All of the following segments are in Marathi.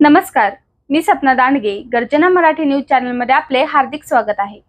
नमस्कार मी सपना दांडगे गर्जना मराठी न्यूज चॅनलमध्ये आपले हार्दिक स्वागत आहे.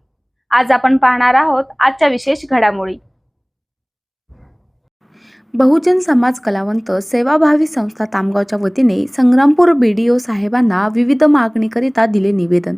आज आपण पाहणार आहोत आजच्या विशेष घडामोडी. बहुजन समाज कलावंत सेवाभावी संस्था तामगावच्या वतीने संग्रामपूर बी डी ओ साहेबांना विविध मागणीकरिता दिले निवेदन.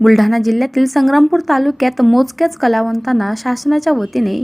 बुलढाणा जिल्ह्यातील संग्रामपूर तालुक्यात मोजक्याच कलावंतांना शासनाच्या वतीने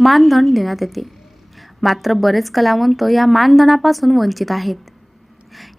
मानधन देण्यात येते. मात्र बरेच कलावंत या मानधनापासून वंचित आहेत.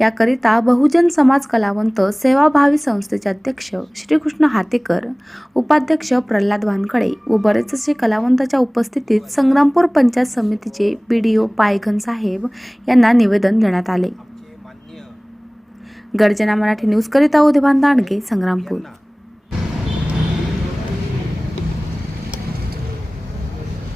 याकरिता बहुजन समाज कलावंत सेवाभावी संस्थेचे अध्यक्ष श्रीकृष्ण हातेकर उपाध्यक्ष प्रल्हाद वानकडे व बरेचसे कलावंताच्या उपस्थितीत संग्रामपूर पंचायत समितीचे बी डी ओ पायघन साहेब यांना निवेदन देण्यात आले. गर्जना मराठी न्यूज करिता उदयभान दांडगे संग्रामपूर.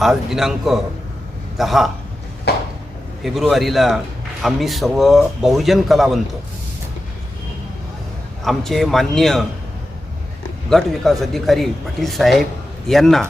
आज दिनांक दहा. फेब्रुवारीला आम्ही सर्व बहुजन कलावंत आमचे मान्य गट विकास अधिकारी पाटील साहेब यांना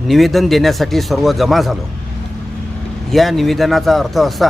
निवेदन देण्यासाठी सर्व जमा झालो. या निवेदनाचा अर्थ असा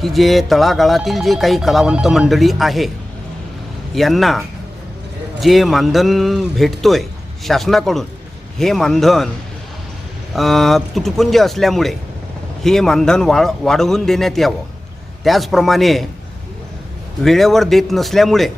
की जे तळागाळातील जे काही कलावंत मंडळी आहे यांना जे मानधन भेटतोय शासनाकडून हे मानधन तुटपुंज असल्यामुळे हे मानधन वा वाढवून देण्यात यावं. त्याचप्रमाणे वेळेवर देत नसल्यामुळे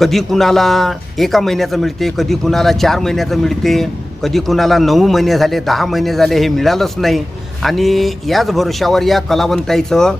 कधी कुणाला एका महिन्याचं मिळते कधी कुणाला चार महिन्याचं मिळते कधी कुणाला नऊ महिने झाले दहा महिने झाले हे मिळालंच नाही. आणि याच भरोशावर या कलावंताईचं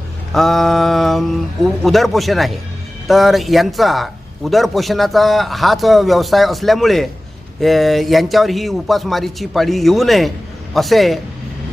उ उदरपोषण आहे. तर यांचा उदरपोषणाचा हाच व्यवसाय असल्यामुळे यांच्यावर ही उपासमारीची पाळी येऊ नये असे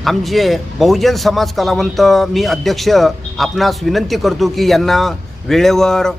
आमचे बहुजन समाज कलावंत मी अध्यक्ष आपणास विनंती करतो की यांना वेळेवर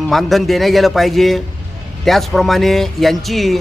मानधन देण्यात गेलं पाहिजे. त्याचप्रमाणे यांची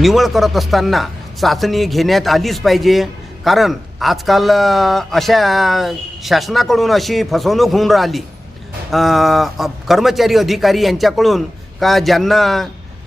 निवड करत असताना चाचणी घेण्यात आलीच पाहिजे. कारण आजकाल अशा शासनाकडून अशी फसवणूक होऊन राहिली. कर्मचारी अधिकारी यांच्याकडून का ज्यांना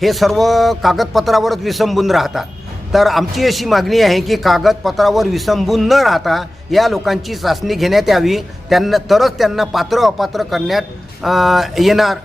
हे सर्व कागदपत्रावरच विसंबून राहतात? तर आमची अशी मागणी आहे की कागदपत्रावर विसंबून न राहता या लोकांची चाचणी घेण्यात यावी. त्यांना तरच त्यांना पात्र अपात्र करण्यात येणार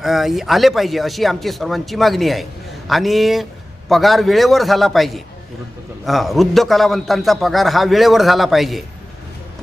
आले पाहिजे अशी आमची सर्वांची मागणी आहे. आणि पगार वेळेवर झाला पाहिजे. हां वृद्ध कलावंतांचा पगार हा वेळेवर झाला पाहिजे.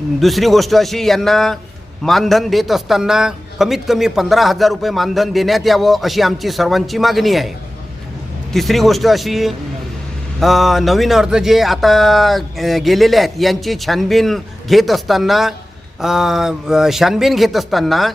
दुसरी गोष्ट अशी यांना मानधन देत असताना कमीत कमी पंधरा हजार रुपये मानधन देण्यात यावं अशी आमची सर्वांची मागणी आहे. तिसरी गोष्ट अशी नवीन अर्ज जे आता गेलेले आहेत यांची छानबीन घेत असताना छानबीन घेत असताना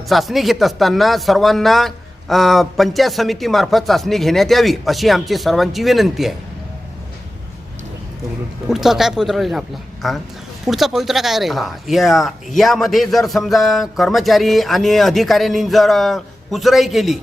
चाचणी घेत असताना सर्वांना पंचायत समितीमार्फत चाचणी घेण्यात यावी अशी आमची सर्वांची विनंती आहे. पुढचा काय राहील आपला? हां पुढचा पवित्रा काय राहील? हा या यामध्ये जर समजा कर्मचारी आणि अधिकाऱ्यांनी जर कुचराई केली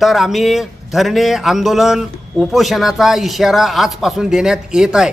तर आम्ही धरणे आंदोलन उपोषणाचा इशारा आजपासून देण्यात येत आहे.